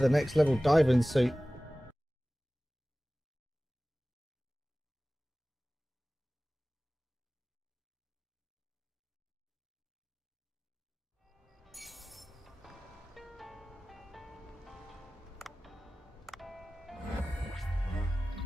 the next level diving suit.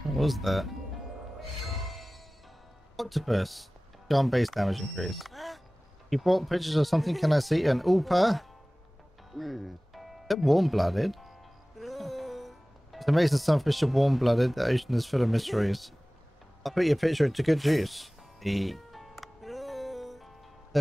What was that? Octopus. Gun base damage increase. You brought pictures of something, can I see? An Opah? Hmm. They're warm-blooded. Amazing some fish are warm-blooded. The ocean is full of mysteries. I'll put your picture into good use. The...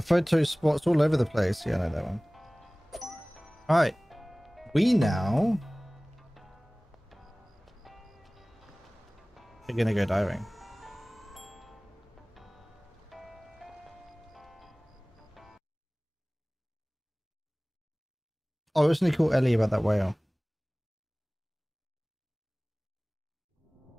Photo spots all over the place. Yeah, I know that one. Alright. We now... We're gonna go diving. Oh, isn't it cool Ellie about that whale?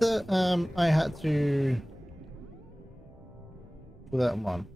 That um I had to pull that one.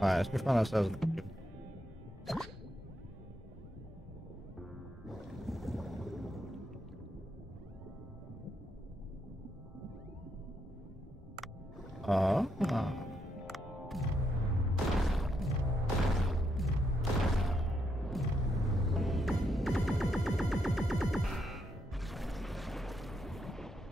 Alright, let's go find ourselves.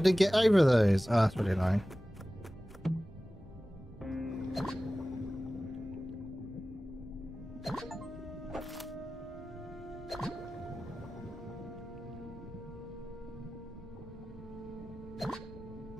I didn't get over those. Oh, that's really annoying.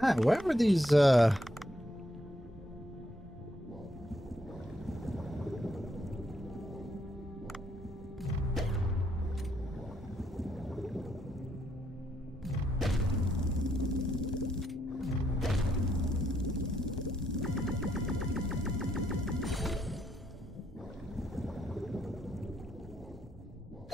Man, where were these, uh...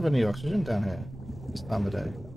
have any oxygen down here this time of day.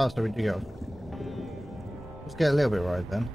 Oh, so where'd go? Let's get a little bit right then.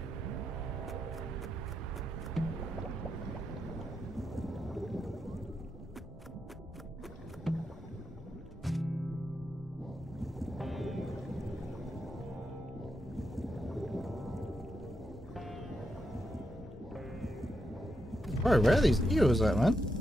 Bro, where are these eels at, man?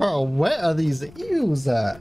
How where are these eels at?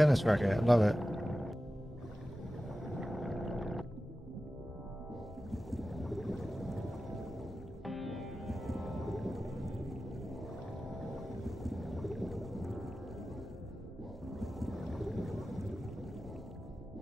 Tennis racket. I love it.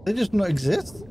They just not exist?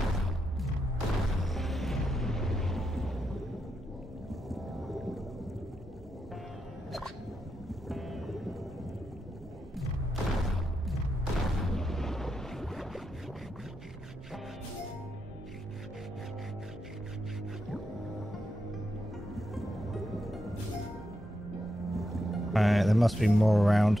Alright, there must be more around.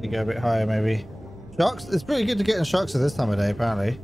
You go a bit higher, maybe. Sharks? It's pretty good to get in sharks at this time of day, apparently.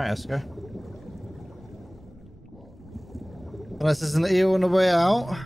Alright, let's go. Unless there's an eel on the way out.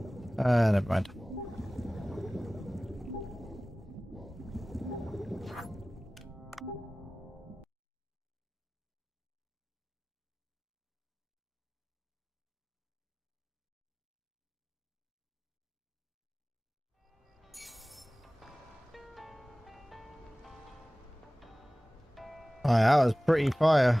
Alright, that was pretty fire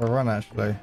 of a run actually.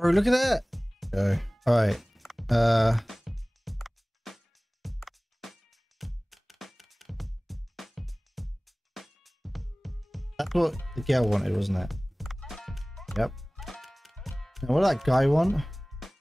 Bro, look at that. Go. Alright. Uh That's what the girl wanted, wasn't it? Yep. Now what did that guy want?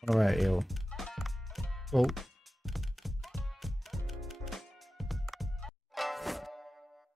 Alright, eel. Oh.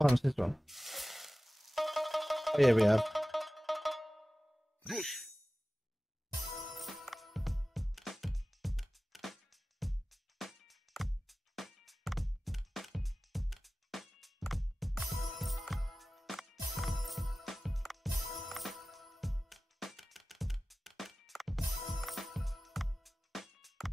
Oh, it's this one. Oh yeah, we have.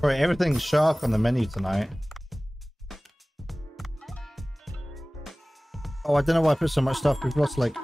Right, everything's shark on the menu tonight. Oh, I don't know why I put so much stuff. We've lost like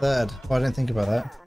third. Oh, I didn't think about that.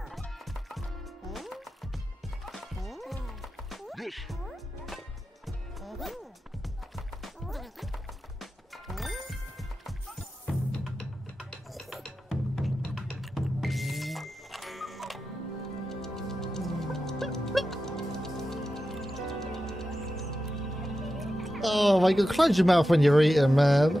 Oh my god, close your mouth when you're eating, man.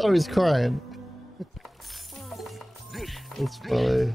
Oh, he's crying. It's funny.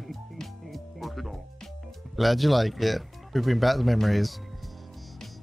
Glad you like it. We bring back the memories.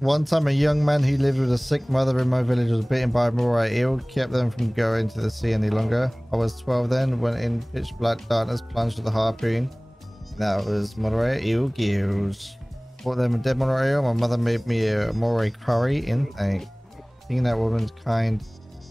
One time, a young man who lived with a sick mother in my village was bitten by a moray eel, kept them from going to the sea any longer. I was 12 then, went in pitch black darkness, plunged with a harpoon. That was moray eel gills. Bought them a dead moray eel. My mother made me a moray curry in thank. Seeing that woman's kind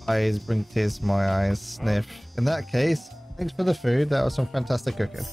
eyes bring tears to my eyes. Sniff. In that case, thanks for the food. That was some fantastic cooking.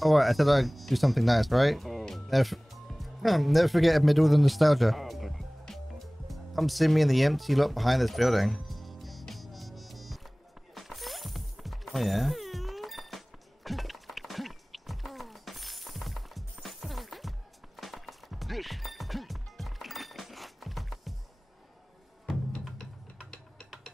Oh, right, I said I'd do something nice, right? Never, hmm, never forget amid all the nostalgia. Come see me in the empty lot behind this building. Oh yeah.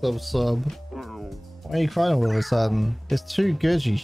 Sub sub. Why are you crying all of a sudden? It's too good, you.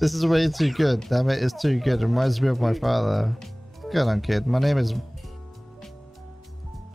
This is way too good. Damn it, it's too good. It reminds me of my father. Good on, kid. My name is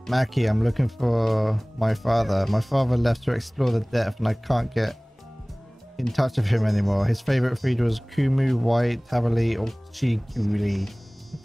Mackie. I'm looking for my father. My father left to explore the depth, and I can't get in touch with him anymore. His favorite food was kumu, white, tabali, or chikuli.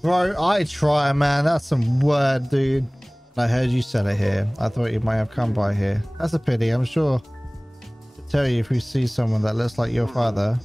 Bro, I try, man. That's some word, dude. I heard you sell it here. I thought you might have come by here. That's a pity. I'm sure to tell you if we see someone that looks like your father.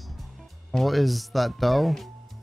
What is that doll?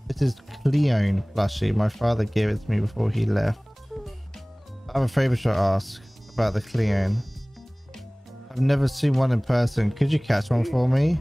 It is Clione plushie. My father gave it to me before he left. I have a favor to ask about the Clione. I've never seen one in person. Could you catch one for me?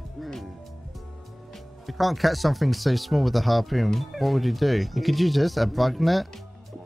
You can't catch something so small with a harpoon. What would you do? You could use this, a bug net?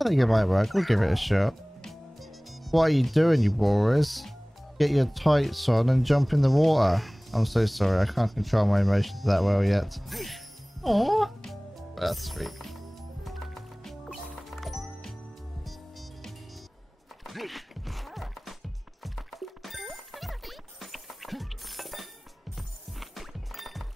I think it might work. We'll give it a shot. What are you doing, you walrus? Get your tights on and jump in the water. I'm so sorry. I can't control my emotions that well yet. Aww. That's sweet.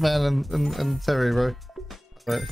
Man and, and, and Terry, bro. Right.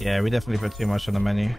Yeah, we definitely put too much on the menu.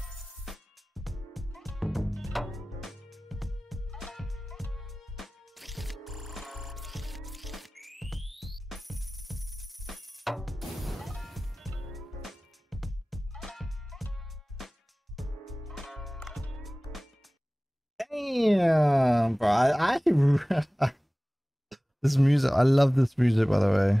Love this music, by the way.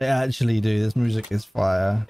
I actually do. This music is fire.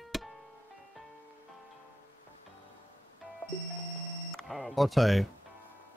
Otto,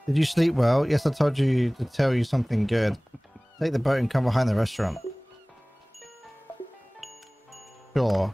did you sleep well? Yes, I told you to tell you something good. Take the boat and come behind the restaurant. Sure.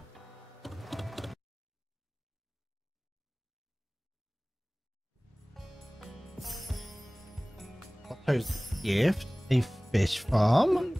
Otto's gift? A fish farm?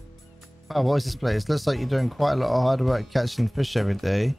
Oh, what is this place? Looks like you're doing quite a lot of hard work catching fish every day.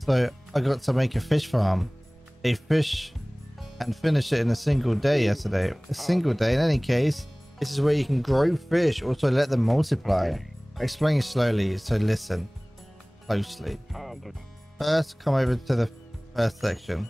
So I got to make a fish farm. A fish and finish it in a single day yesterday. A single day. In any case, this is where you can grow fish, also let them multiply. I explain it slowly, so listen. closely. First, come over to the first section.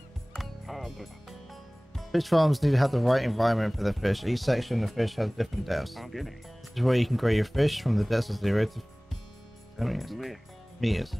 Fish farms need to have the right environment for the fish. Each section of the fish has different depths. This is where you can grow your fish from the depths of 0 to meters. meters.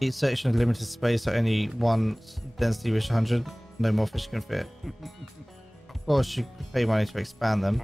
Each section has limited space, so only one density reach 100. No more fish can fit. of course, you pay money to expand them.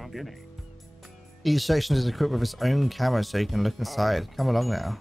Each section is equipped with its own camera, so you can look inside. Come along now.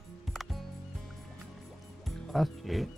That's cute.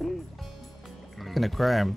Like an aquarium.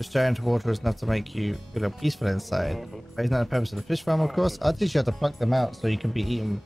Staring into water is enough to make you feel peaceful inside. That the purpose of the fish farm, of course? I'll teach you how to pluck them out so you can be eaten.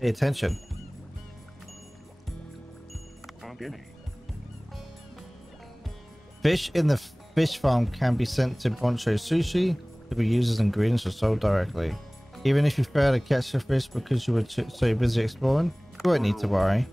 Pay attention. Fish in the fish farm can be sent to Bancho Sushi to be used as ingredients or sold directly. Even if you fail to catch the fish because you were so busy exploring, you won't need to worry.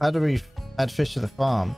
How do we add fish to the farm?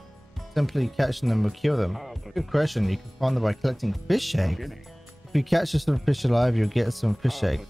Simply catching them will kill them. Good question. You can find them by collecting fish eggs. If you catch some fish alive, you'll get some fish oh. eggs.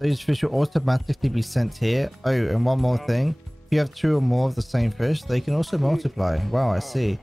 Those fish will automatically be sent here. Oh, and one more oh. thing. If you have two or more of the same fish, they can also hmm. multiply. Wow, I oh. see.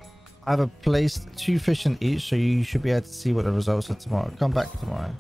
I have placed two fish in each, so you should be able to see what the results are tomorrow. Come back tomorrow.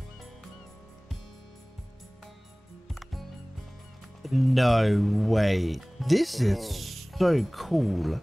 No way. This is so cool.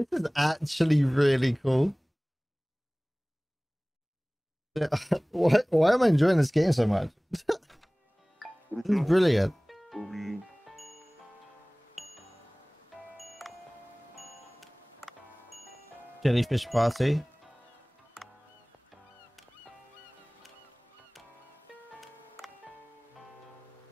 This is actually really cool. why, why am I enjoying this game so much? this is brilliant. Jellyfish party.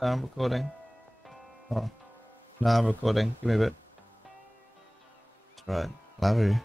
I'm recording. Oh. No, I'm recording. Give me a bit. That's right. Love you.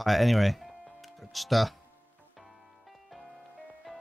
Alright, anyway. Good stuff.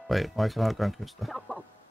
Wait, why can't I go and stuff?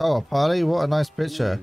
Oh, party? What a nice picture.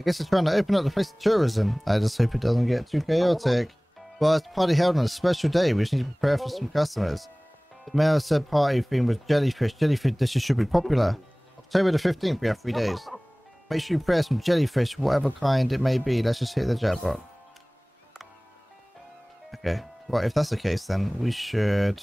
I guess it's trying to open up the place to tourism. I just hope it doesn't get too chaotic. Well, it's party held on a special day. We just need to prepare for some customers. The mayor said party theme was jellyfish. Jellyfish dishes should be popular. October the 15th, we have three days. Make sure you press some jellyfish, whatever kind it may be. Let's just hit the jackpot. Okay. Well, if that's the case, then we should...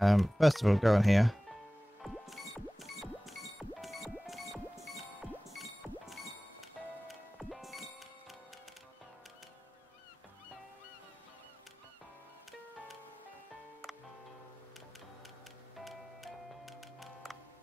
Um, first of all, go in here.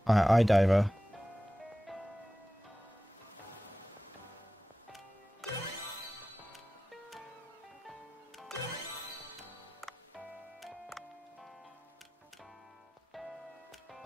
Alright, eye diver.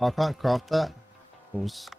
I can't craft that. Oops.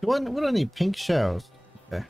Do I, what do I need? Pink shells. Okay.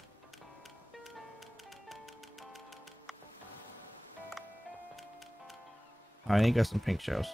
I need get some pink shells.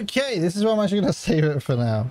Okay, this is where I'm actually going to save it for now.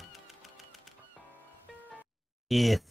Yes.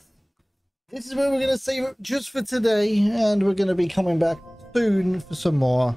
This is where we're going to save it just for today, and we're going to be coming back soon for some more.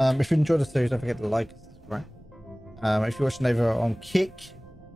Um, if you enjoyed the series, don't forget to like and subscribe. Um, if you're watching over on Kick,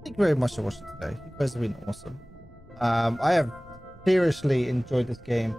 thank you very much for watching today. You guys have been awesome. Um, I have seriously enjoyed this game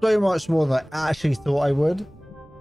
so much more than I actually thought I would.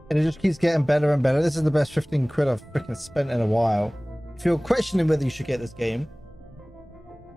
And it just keeps getting better and better. This is the best 15 quid I've freaking spent in a while. If you're questioning whether you should get this game,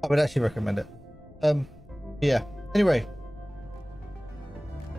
I would actually recommend it. Um, yeah. Anyway,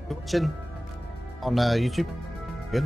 you're watching on uh, YouTube. Good.